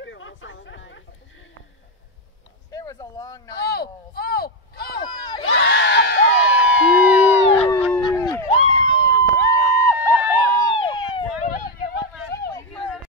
It was a long night. Oh,